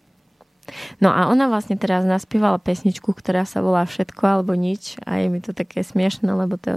No a ona vlastne teraz naspievala pesničku, ktorá sa volá Všetko alebo nič a je mi to také smiešne, lebo to,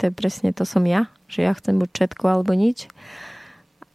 to je presne to som ja, že ja chcem buď všetko alebo nič.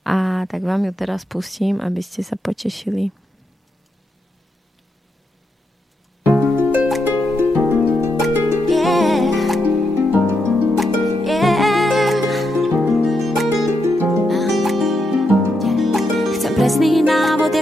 A tak vám ju teraz pustím, aby ste sa potešili.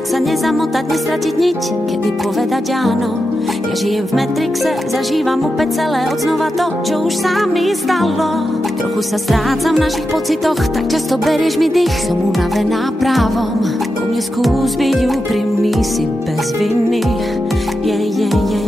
Jak sa nezamotať, nestratiť niť, kedy povedať áno. Ja žijem v Matrixe, zažívam opäť celé od znova to, čo už sa mi stalo. Trochu sa strácam v našich pocitoch, tak často berieš mi dých. Som unavená právom, ku mne skús byť úprimný, si bez viny. Yeah, yeah, yeah.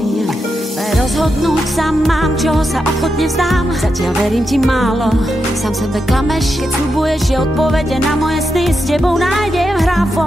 Rozhodnúť sa mám, čo sa ochotne vzdám. Zatiaľ verím ti málo. Sám sebe klameš, keď slubuješ, že odpovede na moje sny S tebou nájdem hrafo.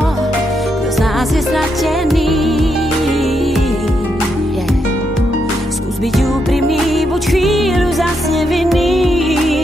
Kto z nás je stratený? Yeah. Skús byť úprimný, buď chvíľu zas nevinný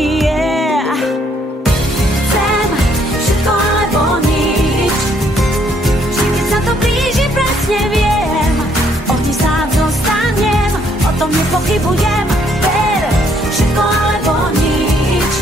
tom nepochybujem Ver, všetko alebo nič.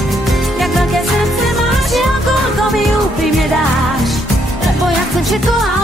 Jak veľké srdce máš, koľko mi úprimne dáš. Lebo ja chcem všetko alebo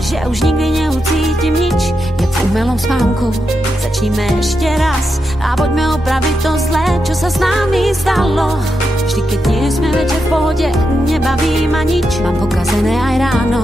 že už nikdy neucítim nič. Jak v umelom spánku. Začníme ešte raz A poďme opraviť to zlé, čo sa s nami stalo. Vždy, keď nie sme večer v pohode Nebaví ma nič. Mám pokazené aj ráno.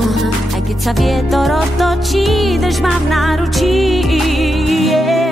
Aj keď sa vietor otočí Drž ma v náručí. Yeah.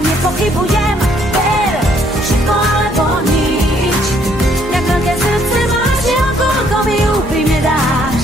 tom nepochybujem, ver, všetko alebo nič. Jak veľké srdce máš, ja koľko mi úprimne dáš,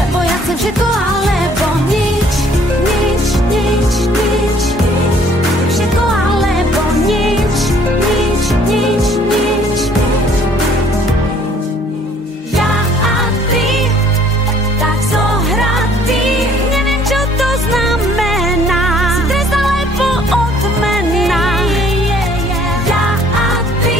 lebo ja chcem všetko alebo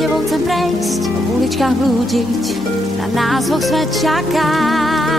tebou chcem prejsť, v uličkách blúdiť, na nás vo svet čaká.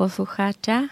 Poslucháča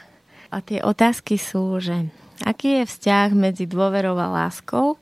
a tie otázky sú, že aký je vzťah medzi dôverou a láskou,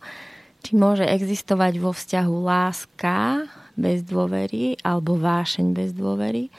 či môže existovať vo vzťahu láska bez dôvery alebo vášeň bez dôvery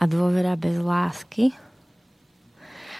a dôvera bez lásky.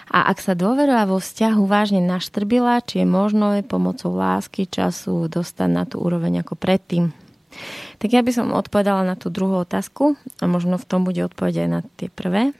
A ak sa dôvera vo vzťahu vážne naštrbila, či je možno pomocou lásky času dostať na tú úroveň ako predtým. Tak ja by som odpovedala na tú druhú otázku a možno v tom bude odpoveď aj na tie prvé.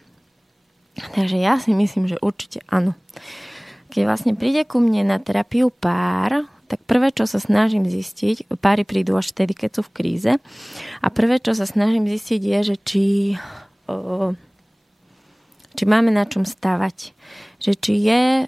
Takže ja si myslím, že určite áno. Keď vlastne príde ku mne na terapiu pár, tak prvé, čo sa snažím zistiť, páry prídu až vtedy, keď sú v kríze, a prvé, čo sa snažím zistiť je, že či, či máme na čom stavať že či je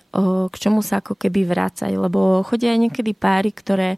k čomu sa ako keby vrácať, lebo chodia aj niekedy páry, ktoré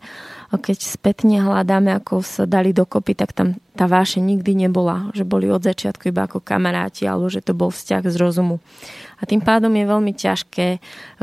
keď spätne hľadáme, ako sa dali dokopy, tak tam tá váše nikdy nebola, že boli od začiatku iba ako kamaráti, alebo že to bol vzťah z rozumu. A tým pádom je veľmi ťažké,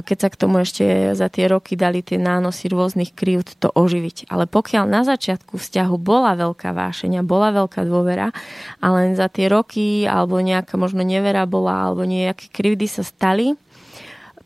keď sa k tomu ešte za tie roky dali tie nánosy rôznych krivd, to oživiť. Ale pokiaľ na začiatku vzťahu bola veľká vášenia, bola veľká dôvera a len za tie roky alebo nejaká možno nevera bola alebo nejaké krivdy sa stali,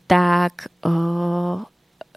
tak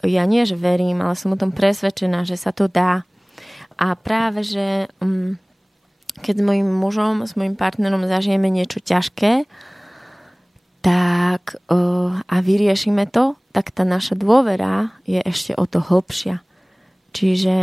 ja nie, že verím, ale som o tom presvedčená, že sa to dá. A práve, že um, keď s mojim mužom, s mojim partnerom zažijeme niečo ťažké, tak uh, a vyriešime to, tak tá naša dôvera je ešte o to hlbšia. Čiže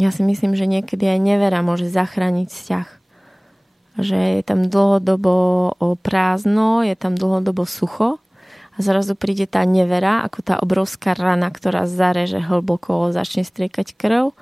ja si myslím, že niekedy aj nevera môže zachrániť vzťah. Že je tam dlhodobo prázdno, je tam dlhodobo sucho a zrazu príde tá nevera, ako tá obrovská rana, ktorá zareže hlboko, začne striekať krv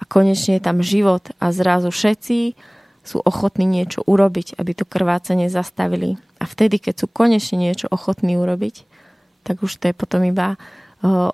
a konečne je tam život a zrazu všetci sú ochotní niečo urobiť, aby to krvácanie zastavili. A vtedy, keď sú konečne niečo ochotní urobiť, tak už to je potom iba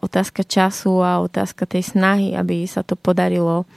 otázka času a otázka tej snahy, aby sa to podarilo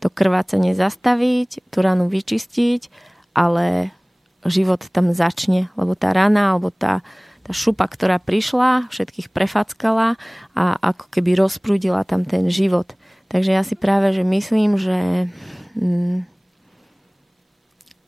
to krvácanie zastaviť, tú ranu vyčistiť, ale život tam začne, lebo tá rana alebo tá, tá šupa, ktorá prišla, všetkých prefackala a ako keby rozprúdila tam ten život. Takže ja si práve, že myslím, že mm,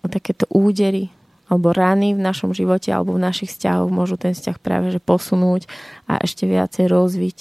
takéto údery alebo rany v našom živote alebo v našich vzťahoch môžu ten vzťah práve že posunúť a ešte viacej rozviť.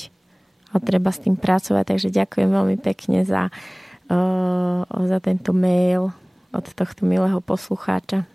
A treba s tým pracovať. Takže ďakujem veľmi pekne za, uh, za tento mail od tohto milého poslucháča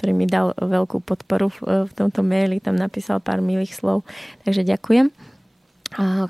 ktorý mi dal veľkú podporu v, v tomto maili, tam napísal pár milých slov. Takže ďakujem.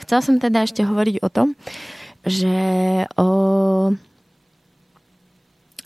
Chcela som teda ešte hovoriť o tom, že o,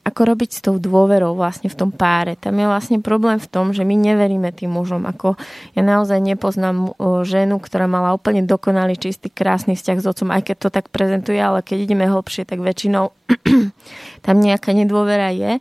ako robiť s tou dôverou vlastne v tom páre. Tam je vlastne problém v tom, že my neveríme tým mužom. Ako ja naozaj nepoznám ženu, ktorá mala úplne dokonalý, čistý, krásny vzťah s otcom, aj keď to tak prezentuje, ale keď ideme hlbšie, tak väčšinou tam nejaká nedôvera je.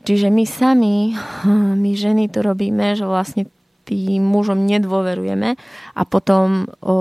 Čiže my sami, my ženy to robíme, že vlastne tým mužom nedôverujeme a potom o,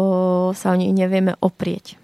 sa o nich nevieme oprieť.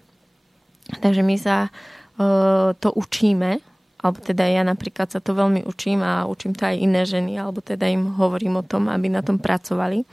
Takže my sa o, to učíme, alebo teda ja napríklad sa to veľmi učím a učím to aj iné ženy, alebo teda im hovorím o tom, aby na tom pracovali.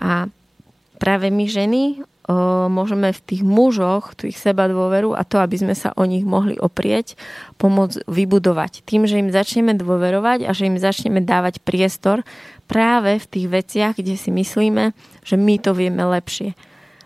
A práve my ženy môžeme v tých mužoch tú ich seba dôveru a to, aby sme sa o nich mohli oprieť, pomôcť vybudovať. Tým, že im začneme dôverovať a že im začneme dávať priestor práve v tých veciach, kde si myslíme, že my to vieme lepšie.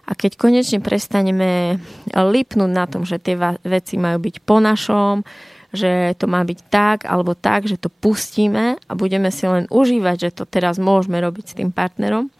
A keď konečne prestaneme lipnúť na tom, že tie veci majú byť po našom, že to má byť tak alebo tak, že to pustíme a budeme si len užívať, že to teraz môžeme robiť s tým partnerom,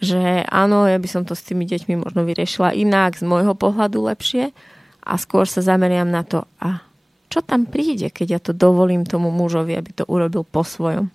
že áno, ja by som to s tými deťmi možno vyriešila inak, z môjho pohľadu lepšie a skôr sa zameriam na to, a čo tam príde, keď ja to dovolím tomu mužovi, aby to urobil po svojom.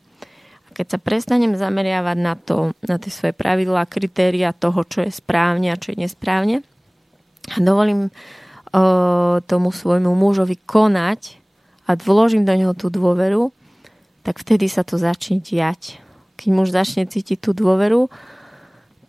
A keď sa prestanem zameriavať na to, na tie svoje pravidlá, kritéria toho, čo je správne a čo je nesprávne, a dovolím uh, tomu svojmu mužovi konať a vložím do neho tú dôveru, tak vtedy sa to začne diať. Keď muž začne cítiť tú dôveru,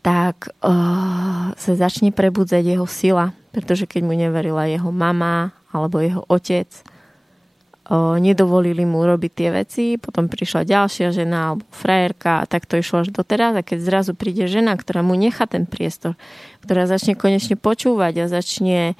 tak uh, sa začne prebudzať jeho sila. Pretože keď mu neverila jeho mama alebo jeho otec, uh, nedovolili mu robiť tie veci, potom prišla ďalšia žena alebo frajerka a tak to išlo až doteraz. A keď zrazu príde žena, ktorá mu nechá ten priestor, ktorá začne konečne počúvať a začne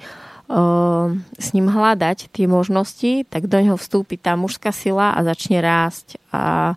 uh, s ním hľadať tie možnosti, tak do neho vstúpi tá mužská sila a začne rásť. A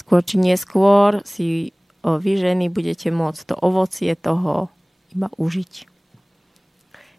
skôr či neskôr si vy ženy budete môcť to ovocie toho iba užiť.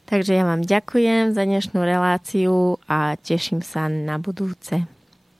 Takže ja vám ďakujem za dnešnú reláciu a teším sa na budúce.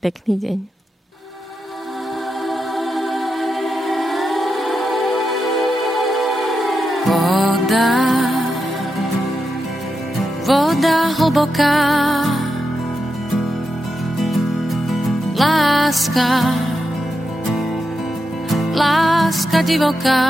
Pekný deň. Voda, voda hlboká, láska, láska divoká.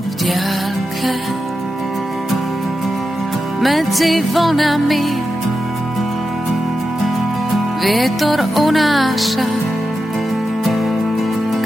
V diálke medzi vlnami vietor unáša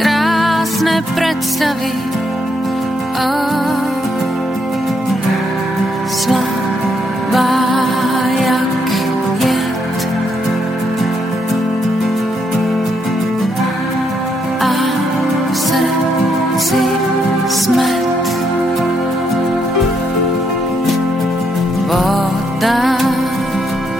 krásne predstavy. Oh, slabá.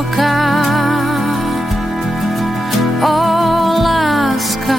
Divoká. O láska,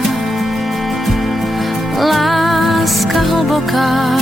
láska hlboká.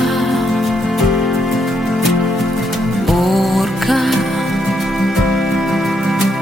Búrka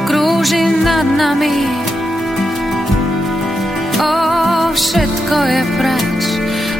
krúži nad nami. O, všetko je preč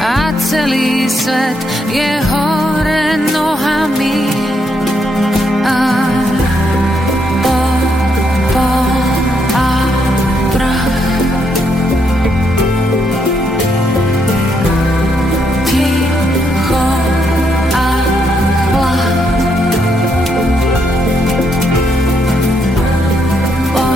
a celý svet je hore nohami.